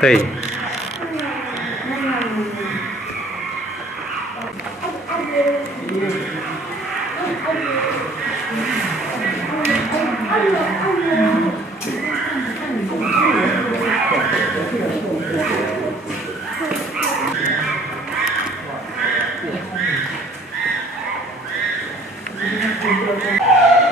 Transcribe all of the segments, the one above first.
对。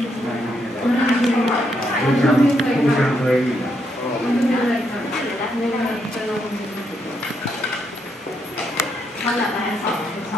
互相互相可以。他两个还少不少。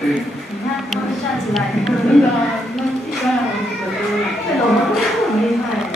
对。你看他们站起来，那个那一般我们狗狗，对，我们都很厉害的。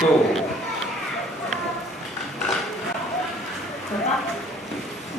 够。走吧。嗯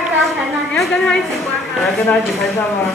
你要跟他一起关你要跟他一起拍照吗？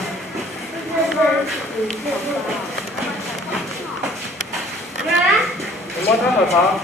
摸他的头。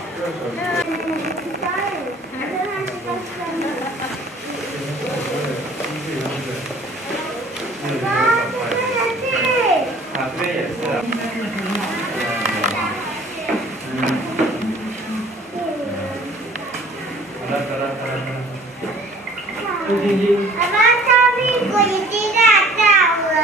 朱晶晶，爸爸，这屁股已经烂掉了。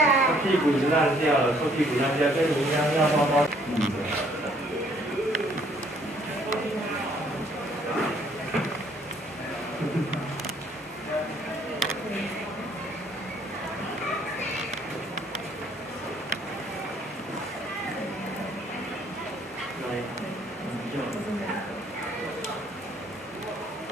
屁股已经烂掉了，臭屁股烂掉，跟你一样要包包。屁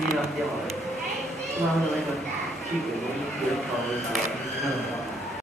股烂掉了，他的那个屁股容易割到的时候，那种。